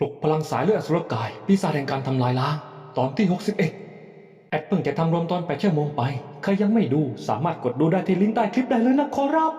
ปลุกพลังสายเลือดอสุรกายปีศาจแห่งการทำลายล้าง ตอนที่ 61 แอดเพิ่งจะทำรวมตอน8ชั่วโมงไป ใครยังไม่ดูสามารถกดดูได้ที่ลิงก์ใต้คลิปได้เลยนะขอรับ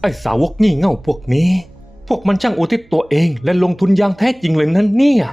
ไอ้สาวกงี่เง่าพวกนี้ พวกมันช่างอุทิศตัวเองและลงทุนอย่างแท้จริงเลยนั่นเนี่ย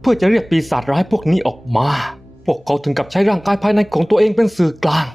เพื่อจะเรียกปีศาจร้ายพวกนี้ออกมา พวกเขาถึงกับใช้ร่างกายภายในของตัวเองเป็นสื่อกลาง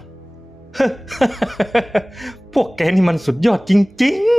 พวกแกนี่มันสุดยอดจริง ๆ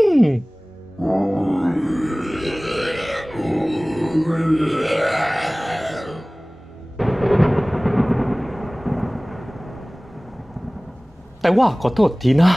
แต่ว่าขอโทษทีนะ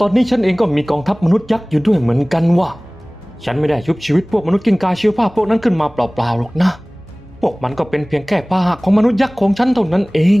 ตอนนี้ฉันเองก็มีกองทัพมนุษย์ยักษ์อยู่ด้วยเหมือนกันว่ะ ฉันไม่ได้ชุบชีวิตพวกมนุษย์กินกาเชื้อผ้าพวกนั้นขึ้นมาเปล่าๆหรอกนะ พวกมันก็เป็นเพียงแค่ปาหะของมนุษย์ยักษ์ของฉันเท่านั้นเอง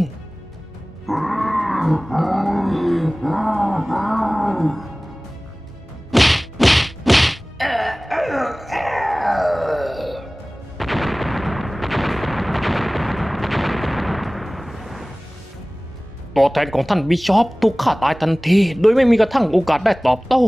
นของท่านบิชอปถูกฆ่าตายทันที โดยไม่มีกระทั่งโอกาสได้ตอบโต้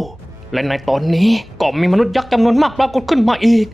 และในตอนนี้ก็มีมนุษย์ยักษ์จำนวนมากปรากฏขึ้นมาอีก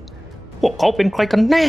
พวกเขาเป็นใครกันแน่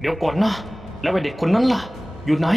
เดี๋ยวก่อนนะ แล้วไอเด็กคนนั้นล่ะ อยู่ไหน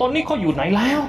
ตอนนี้เขาอยู่ไหนแล้ว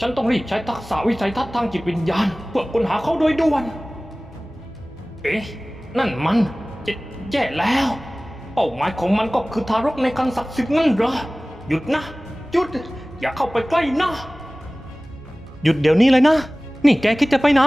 ฉันต้องรีบใช้ทักษะวิสัยทัศน์ทางจิตวิญญาณเพื่อค้นหาเขาโดยด่วน เอ๊ะ นั่นมันแย่แล้ว เป้าหมายของมันก็คือทารกในครรภ์ศักดิ์สิทธิ์นั่นเหรอ หยุดนะ หยุด อย่าเข้าไปใกล้นะ หยุดเดี๋ยวนี้เลยนะ นี่แกคิดจะไปไหน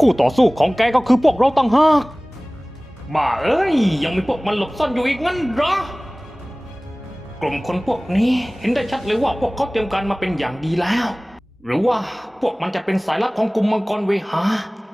คู่ต่อสู้ของแกก็คือพวกเราตั้งหากบ้าเอ้ย ยังมีพวกมันหลบซ่อนอยู่อีกงั้นเหรอกลุ่มคนพวกนี้เห็นได้ชัดเลยว่าพวกเขาเตรียมการมาเป็นอย่างดีแล้ว หรือว่าพวกมันจะเป็นสายลับของกลุ่มมังกรเวหา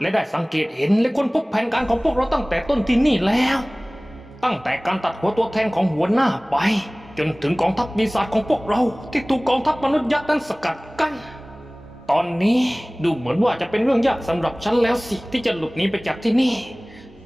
และได้สังเกตเห็นและค้นพบแผนการของพวกเราตั้งแต่ต้นที่นี่แล้ว ตั้งแต่การตัดหัวตัวแทนของหัวหน้าไป จนถึงกองทัพปีศาจของพวกเราที่ถูกกองทัพมนุษย์ยักษ์นั้นสกัดกั้น ตอนนี้ดูเหมือนว่าจะเป็นเรื่องยากสำหรับฉันแล้วสิที่จะหลบหนีไปจากที่นี่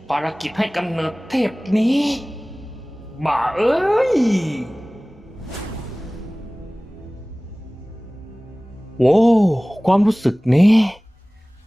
ภารกิจให้กำเนิดเทพนี้บ้าเอ้ยโว้วความรู้สึกนี้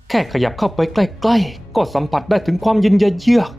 แค่ขยับเข้าไปใกล้ๆ ก็สัมผัสได้ถึงความเย็นเยือก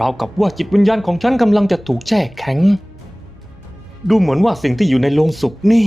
ราวกับว่าจิตวิญญาณของฉันกำลังจะถูกแช่แข็ง ดูเหมือนว่าสิ่งที่อยู่ในโลงศพนี่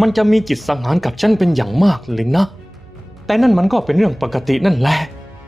มันจะมีจิตสังหารกับฉันเป็นอย่างมากเลยนะ แต่นั่นมันก็เป็นเรื่องปกตินั่นแหละ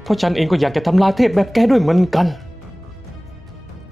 เพราะฉันเองก็อยากจะทำลายเทพแบบแกด้วยเหมือนกัน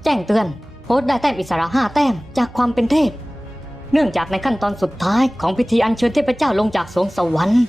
แจ้งเตือนโฮสต์ได้แต้มอิสระห้าแต้มจากความเป็นเทพ เนื่องจากในขั้นตอนสุดท้ายของพิธีอัญเชิญเทพเจ้าลงจากสวงสวรรค์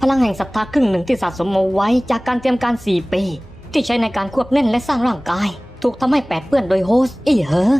พลังแห่งศรัทธาครึ่งหนึ่งที่สะสมเอาไว้จากการเตรียมการ 4 ปี ที่ใช้ในการควบแน่นและสร้างร่างกาย ถูกทำให้แปดเปื้อนโดยโฮสต์อีเหอ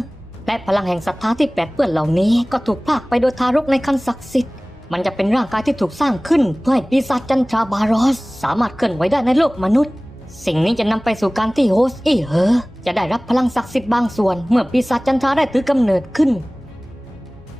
และพลังแห่งศรัทธาที่แปดเปื้อนเหล่านี้ก็ถูกพากไปโดยทารกในคันศักดิ์สิทธิ์มันจะเป็นร่างกายที่ถูกสร้างขึ้น เพื่อให้ปีศาจจันทราบารอส สามารถเคลื่อนไหวได้ในโลกมนุษย์ สิ่งนี้จะนำไปสู่การที่โฮสต์อีเหอ จะได้รับพลังศักดิ์สิทธิ์บางส่วน เมื่อปีศาจจันทราได้ถือกำเนิดขึ้น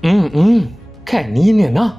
อืมอืมแค่นี้เนี่ยนะ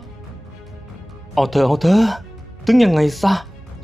เอาเธอะเอาเธอะถึงยังไงซะ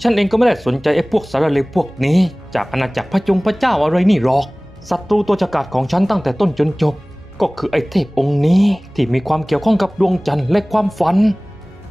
ฉันเองก็ไม่ได้สนใจไอ้พวกสารเลวพวกนี้ จากอาณาจักรพระจงพระเจ้าอะไรนี่หรอก ศัตรูตัวฉกาจของฉันตั้งแต่ต้นจนจบ ก็คือไอ้เทพองค์นี้ที่มีความเกี่ยวข้องกับดวงจันทร์และความฝัน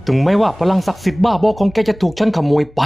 ถึงแม้ว่าพลังศักดิ์สิทธิ์บ้าบอของแกจะถูกฉันขโมยไป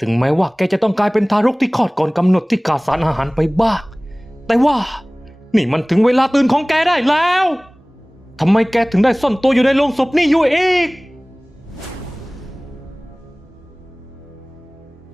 ถึงแม้ว่าแกจะต้องกลายเป็นทารกที่คลอดก่อนกำหนดที่ขาดสารอาหารไปบ้าง แต่ว่า นี่มันถึงเวลาตื่นของแกได้แล้วทำไมแกถึงได้ซ่อนตัวอยู่ในโรงศพนี่อยู่อีก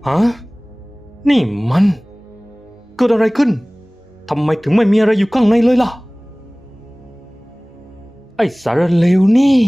ฮะนี่มัน เกิดอะไรขึ้น ทำไมถึงไม่มีอะไรอยู่ข้างในเลยล่ะ ไอ้สารเลวนี่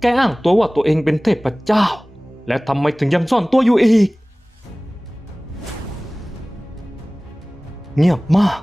แกอ้างตัวว่าตัวเองเป็นเทพเจ้า และทำไมถึงยังซ่อนตัวอยู่อีก เงียบมาก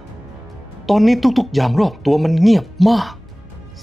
ตอนนี้ทุกๆ อย่างรอบตัวมันเงียบมาก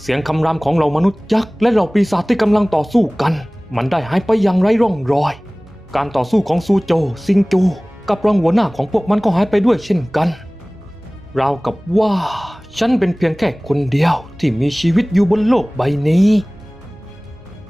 เสียงคำรามของเรามนุษย์ยักษ์และเราปีศาจที่กำลังต่อสู้กัน มันได้หายไปอย่างไร้ร่องรอย การต่อสู้ของซูโจ ซิงจู กับรองหัวหน้าของพวกมันก็หายไปด้วยเช่นกัน ราวกับว่าฉันเป็นเพียงแค่คนเดียวที่มีชีวิตอยู่บนโลกใบนี้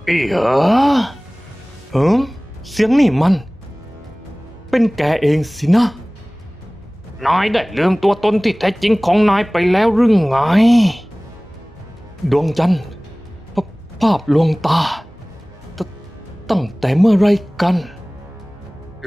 เอ๋เหรอเฮ้เสียงนี่มัน เป็นแกเองสินะ นายได้ลืมตัวตนที่แท้จริงของนายไปแล้วหรือไง ดวงจันทร์ภภาพลวงตาตตั้งแต่เมื่อไรกัน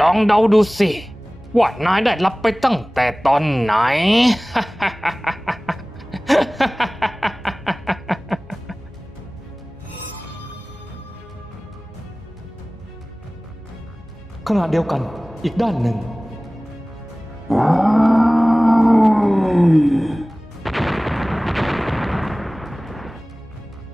ลองเดาดูสิ ว่านายได้รับไปตั้งแต่ตอนไหน ขณะเดียวกันอีกด้านหนึ่ง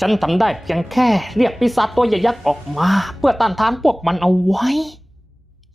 ฉันทำได้เพียงแค่เรียกปีศาจตัวใหญ่ยักษ์ออกมา เพื่อต้านทานพวกมันเอาไว้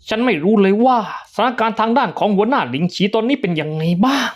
ฉันไม่รู้เลยว่าสถานการณ์ทางด้านของหัวหน้าหลิงฉีตอนนี้เป็นยังไงบ้าง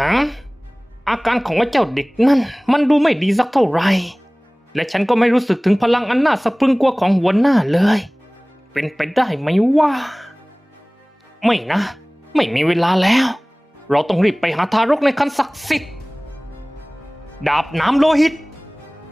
ฮะอาการของไอ้เจ้าเด็กนั่นมันดูไม่ดีสักเท่าไหร่และฉันก็ไม่รู้สึกถึงพลังอันน่าสะพรึงกลัวของหัวหน้าเลย เป็นไปได้ไหมว่า ไม่นะ ไม่มีเวลาแล้ว เราต้องรีบไปหาทารกในคันศักดิ์สิทธิ์ ดาบน้ำโลหิต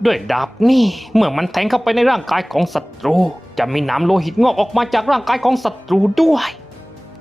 ด้วยดาบนี่เมื่อมันแทงเข้าไปในร่างกายของศัตรู จะมีน้ำโลหิตงอกออกมาจากร่างกายของศัตรูด้วย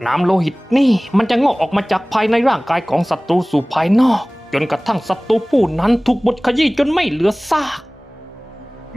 น้ำโลหิตนี่มันจะงอกออกมาจากภายในร่างกายของศัตรูสู่ภายนอก จนกระทั่งศัตรูผู้นั้นถูกบดขยี้จนไม่เหลือซาก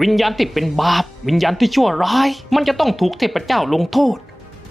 วิญญาณที่เป็นบาป วิญญาณที่ชั่วร้าย มันจะต้องถูกเทพเจ้าลงโทษ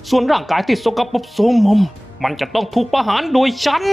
ส่วนร่างกายที่สกปรกโสมม มันจะต้องถูกประหารโดยฉัน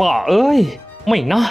บ้าเอ้ย ไม่นะ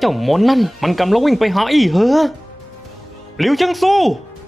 เจ้าหมอนนั่นมันกำลังวิ่งไปหาอี้เหอหลิวเชิงสู้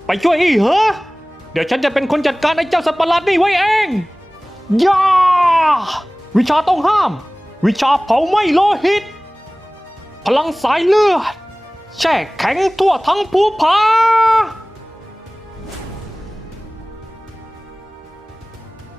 ไปช่วยอี้เหอเดี๋ยวฉันจะเป็นคนจัดการไอ้เจ้าสัตว์ประหลาดนี่ไว้เองย่าวิชาต้องห้าม วิชาเผาไหม้โลหิต พลังสายเลือด แช่แข็งทั่วทั้งภูผา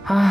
ฮ่า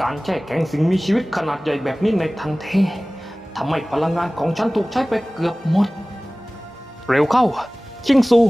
การแช่แข็งสิ่งมีชีวิตขนาดใหญ่แบบนี้ในทันที ทำให้พลังงานของฉันถูกใช้ไปเกือบหมด เร็วเข้า ชิงซู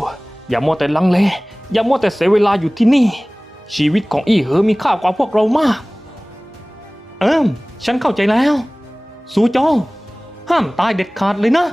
อย่ามัวแต่ลังเล อย่ามัวแต่เสียเวลาอยู่ที่นี่ ชีวิตของอี้เหอมีค่ากว่าพวกเรามาก เอิมฉันเข้าใจแล้วสูจอง ห้ามตายเด็ดขาดเลยนะ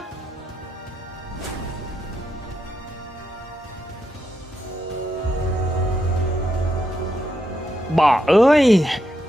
บ้าเอ้ย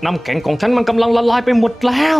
น้ำแข็งของฉันมันกำลังละลายไปหมดแล้ว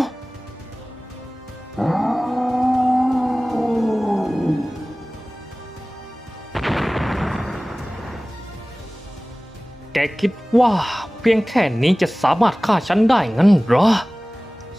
แกคิดว่า เพียงแค่นี้จะสามารถฆ่าฉันได้งั้นเหรอ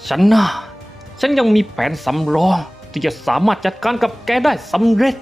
ฉันน่ะ ฉันยังมีแผนสำรอง ที่จะสามารถจัดการกับแกได้สำเร็จ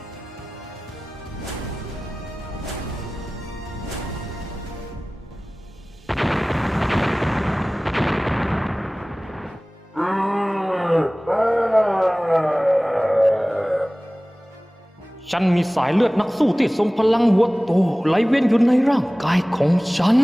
ฉันมีสายเลือดนักสู้ที่ทรงพลังหัวโตไหลเวียนอยู่ในร่างกายของฉัน